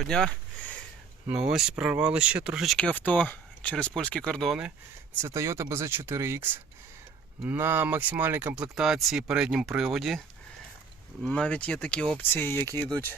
Доброго дня. Ну ось прорвали ще трошечки авто через польські кордони. Це Toyota BZ4X. На максимальній комплектації передньому приводі. Навіть є такі опції, які йдуть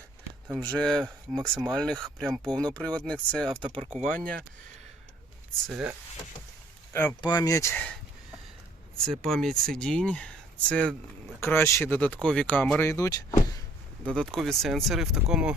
там вже в максимальних, прям повноприводних. Це автопаркування, це е, пам'ять, це пам'ять сидінь, це кращі додаткові камери йдуть, додаткові сенсори в такому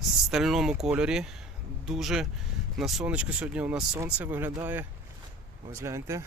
стальному кольорі. Дуже на сонечку сьогодні у нас сонце виглядає. Ось гляньте.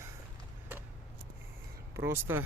Просто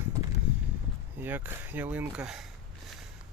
як ялинка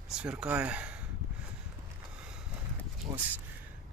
сверкає. Ось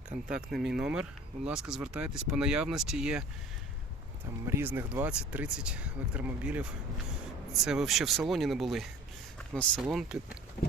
контактний мій номер. Будь ласка, звертайтесь по наявності є там різних 20-30 електромобілів. Це ви ще в салоні не були. У нас салон під...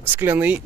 скляний,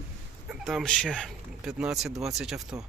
там ще 15-20 авто.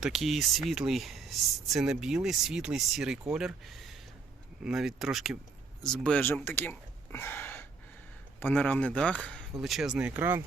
Такий світлий, це не білий, світлий сірий колір. Навіть трошки з бежем таким. Панорамний дах, величезний екран.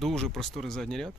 Дуже просторий задній ряд.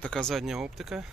Така задня оптика.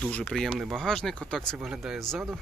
Дуже приємний багажник. Отак це виглядає ззаду.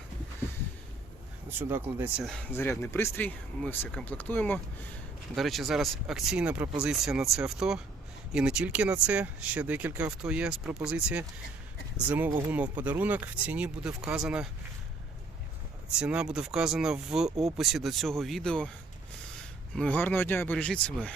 Сюди кладеться зарядний пристрій, ми все комплектуємо. До речі, зараз акційна пропозиція на це авто. І не тільки на це, ще декілька авто є з пропозиції. Зимова гума в подарунок. В ціні буде вказана. Ціна буде вказана в описі до цього відео. Ну і гарного дня бережіть себе.